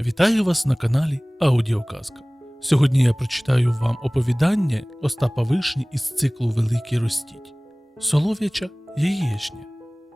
Вітаю вас на каналі Аудіоказка. Сьогодні я прочитаю вам оповідання Остапа Вишні із циклу Великий Ростіть Солов'яча яєчня.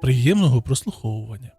Приємного прослуховування.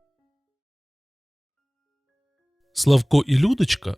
Славко і Людочка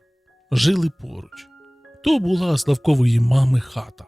жили поруч. То була Славкової мами хата.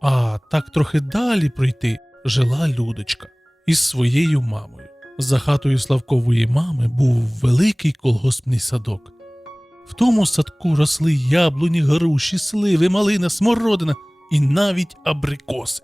А так трохи далі пройти жила Людочка із своєю мамою. За хатою Славкової мами був великий колгоспний садок. В тому садку росли яблуні, груші, сливи, малина, смородина і навіть абрикоси.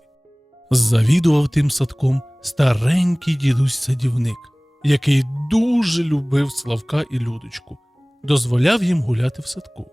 Завідував тим садком старенький дідусь садівник, який дуже любив Славка і Людочку, дозволяв їм гуляти в садку.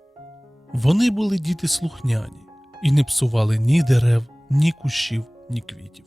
Вони були діти слухняні і не псували ні дерев, ні кущів, ні квітів.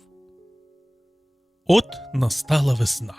От настала весна.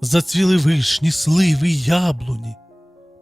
Зацвіли вишні, сливи, яблуні.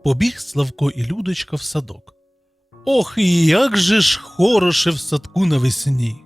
Побіг Славко і Людочка в садок. Ох, і як же ж хороше в садку навесні.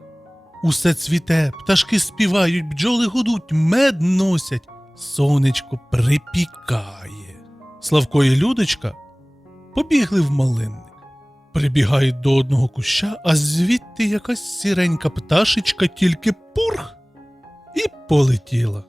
Усе цвіте, пташки співають, бджоли гудуть, мед носять, сонечко припікає. Славко і Людочка побігли в малинник. Прибігають до одного куща, а звідти якась сіренька пташечка тільки пурх і полетіла.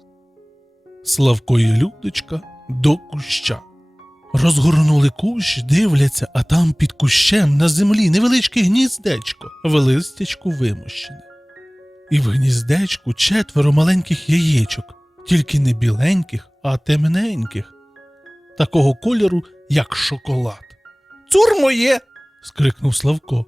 Славко і Людочка до куща. Розгорнули кущ, дивляться, а там під кущем на землі невеличке гніздечко, в листячку вимощене. І в гніздечку четверо маленьких яєчок, тільки не біленьких, а темненьких, такого кольору, як шоколад. Цур моє. скрикнув Славко.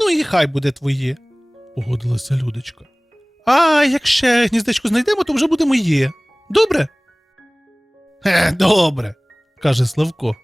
Ну і хай буде твоє, погодилася Людочка. А як ще гніздечко знайдемо, то вже буде моє. Добре? Е, добре, каже Славко.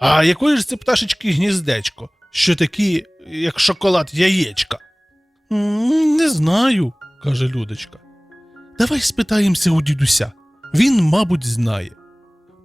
А якої ж це пташечки гніздечко, що такі, як шоколад яєчка? Не знаю, каже Людочка. Давай спитаємося у дідуся. Він, мабуть, знає.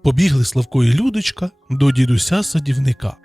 Побігли Славко і Людочка до дідуся садівника.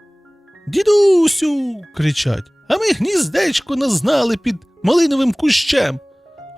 Дідусю. кричать. А ми гніздечко назнали під малиновим кущем.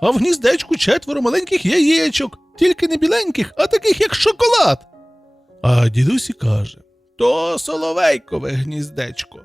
А в гніздечку четверо маленьких яєчок, тільки не біленьких, а таких, як шоколад. А дідусь і каже То соловейкове гніздечко.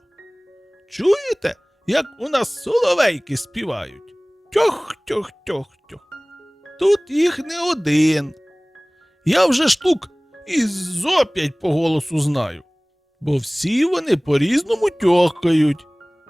Чуєте, як у нас соловейки співають? Тьох, тьох, тьох, тьох. Тут їх не один. Я вже штук і зо п'ять по голосу знаю, бо всі вони по-різному тьохкають.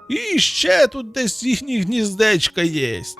І ще тут десь їхні гніздечка єсть.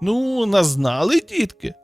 Ну, назнали, дітки.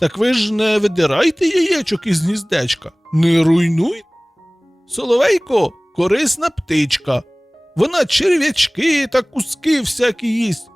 Так ви ж не видирайте яєчок із гніздечка, не руйнуйте. Соловейко корисна птичка. Вона черв'ячки та куски всякі їсть.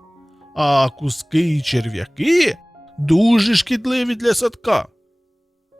А куски і черв'яки дуже шкідливі для садка.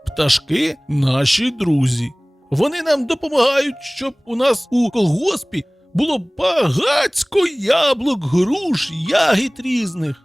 Пташки наші друзі. Вони нам допомагають, щоб у нас у колгоспі було багацько яблук, груш, ягід різних.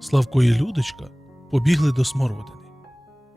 Славко і Людочка побігли до смородини.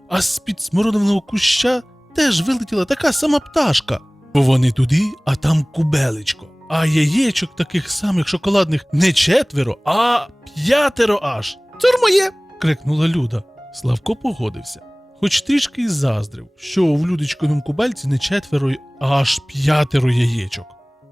А з-під смородиного куща теж вилетіла така сама пташка. Вони туди, а там кубелечко. А яєчок таких самих шоколадних не четверо, а п'ятеро аж. Це моє. крикнула Люда. Славко погодився, хоч трішки й заздрив, що в Людочковім кубельці не четверо, а аж п'ятеро яєчок.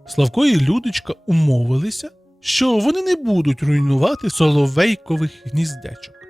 Славко і Людочка умовилися, що вони не будуть руйнувати соловейкових гніздечок.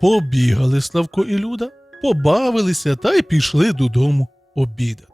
Побігали Славко і Люда, побавилися та й пішли додому обідати.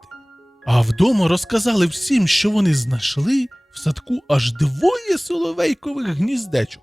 А вдома розказали всім, що вони знайшли в садку аж двоє соловейкових гніздечок.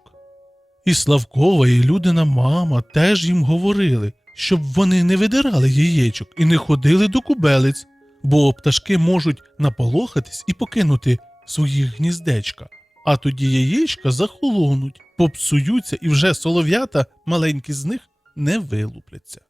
І Славкова, і Людина мама теж їм говорили, щоб вони не видирали яєчок і не ходили до кубелець, бо пташки можуть наполохатись і покинути свої гніздечка, а тоді яєчка захолонуть, попсуються і вже солов'ята, маленькі з них, не вилупляться.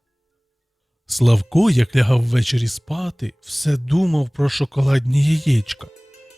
Славко, як лягав ввечері спати, все думав про шоколадні яєчка.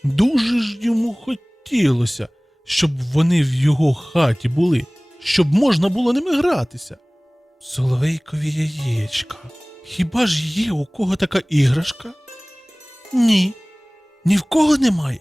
Дуже ж йому хотілося, щоб вони в його хаті були, щоб можна було ними гратися. Соловейкові яєчка. Хіба ж є у кого така іграшка? Ні, ні в кого немає.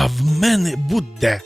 А в мене буде,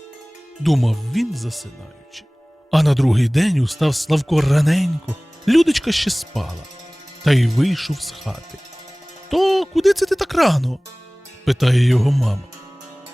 думав він, засинаючи. А на другий день устав Славко раненько, Людочка ще спала, та й вийшов з хати. То куди це ти так рано? питає його мама.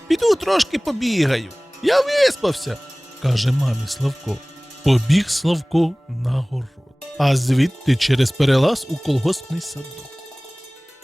Піду трошки побігаю. Я виспався, каже мамі Славко. Побіг Славко на город, а звідти через перелаз у колгоспний садок.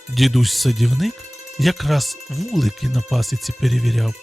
Дідусь садівник якраз вулики на пасіці перевіряв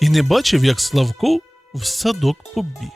і не бачив, як Славко в садок побіг.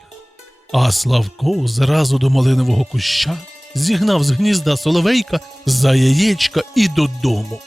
А Славко зразу до малинового куща зігнав з гнізда соловейка за яєчка і додому.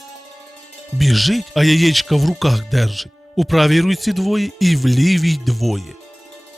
Біжить, а яєчка в руках держить. У правій руці двоє і в лівій двоє.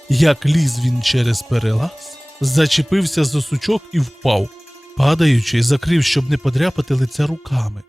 Як ліз він через перелаз, зачепився за сучок і впав, падаючи, закрив, щоб не подряпати лиця руками.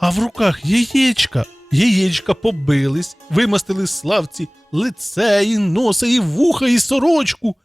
А в руках яєчка, яєчка побились, вимастили славці лице, і носа, і вуха, і сорочку.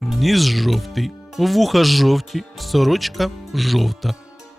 Ніс жовтий, вуха жовті, сорочка жовта.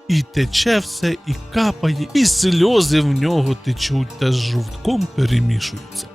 І тече все, і капає, і сльози в нього течуть та з жовтком перемішуються.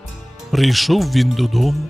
Прийшов він додому,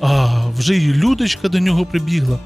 а вже й Людочка до нього прибігла.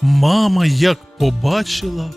Мама як побачила.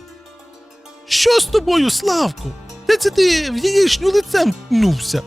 Що з тобою, Славко? Де це ти в яєчню лицем пнувся?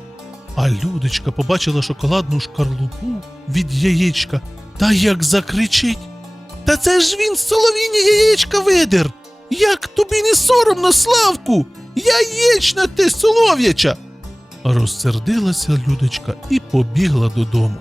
А Людочка побачила шоколадну шкарлупу від яєчка та як закричить. Та це ж він з соловіні яєчка видер. Як тобі не соромно, Славку? Яєчна ти солов'яча. Розсердилася Людочка і побігла додому.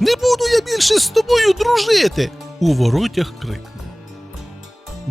Не буду я більше з тобою дружити. У воротях крикнула.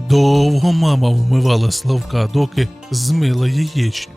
Довго мама вмивала Славка, доки змила яєчню.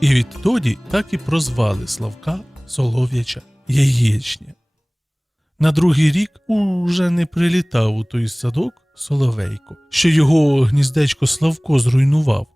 І відтоді так і прозвали Славка Солов'яча Яєчня. На другий рік уже не прилітав у той садок Соловейко, що його гніздечко Славко зруйнував.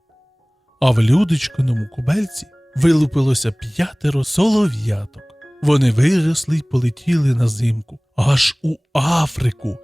А в Людочкиному кубельці вилупилося п'ятеро солов'яток. Вони виросли й полетіли на зимку аж у Африку,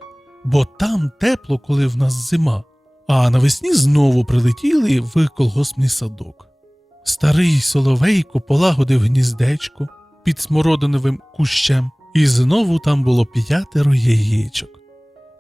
бо там тепло, коли в нас зима. А навесні знову прилетіли в колгоспний садок. Старий Соловейко полагодив гніздечко під смородиновим кущем, і знову там було п'ятеро яєчок.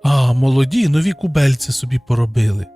А молоді нові кубельці собі поробили.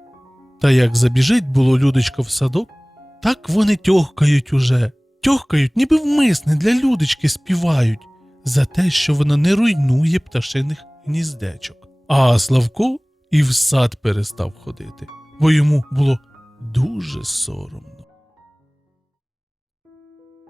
Та як забіжить було Людочка в садок, так вони тьохкають уже, тьохкають, ніби вмисне для Людочки співають за те, що вона не руйнує пташиних гніздечок. А Славко і в сад перестав ходити, бо йому було дуже соромно.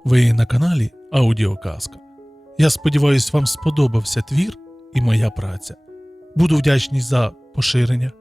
Ви на каналі Аудіоказка. Я сподіваюся, вам сподобався твір і моя праця. Буду вдячний за поширення,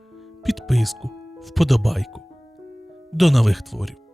підписку, вподобайку. До нових творів.